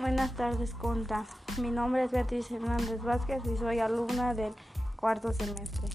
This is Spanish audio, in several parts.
Buenas tardes, Conta. Mi nombre es Beatriz Hernández Vázquez y soy alumna del cuarto semestre.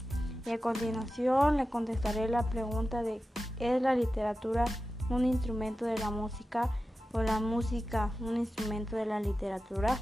Y a continuación le contestaré la pregunta de ¿es la literatura un instrumento de la música o la música un instrumento de la literatura?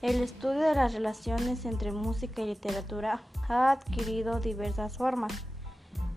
El estudio de las relaciones entre música y literatura ha adquirido diversas formas.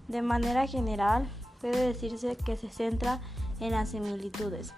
De manera general, puede decirse que se centra en las similitudes,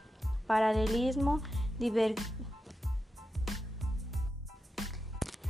paralelismo,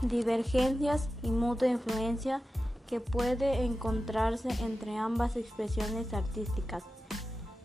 divergencias y mutua influencia que puede encontrarse entre ambas expresiones artísticas.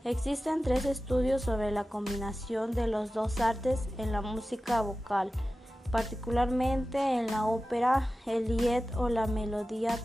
Existen tres estudios sobre la combinación de los dos artes en la música vocal, particularmente en la ópera, el lied o la melodía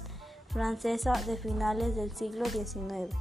francesa de finales del siglo XIX.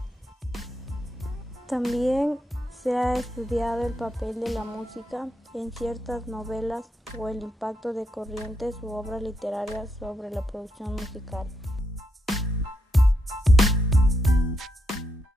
También se ha estudiado el papel de la música en ciertas novelas o el impacto de corrientes u obras literarias sobre la producción musical.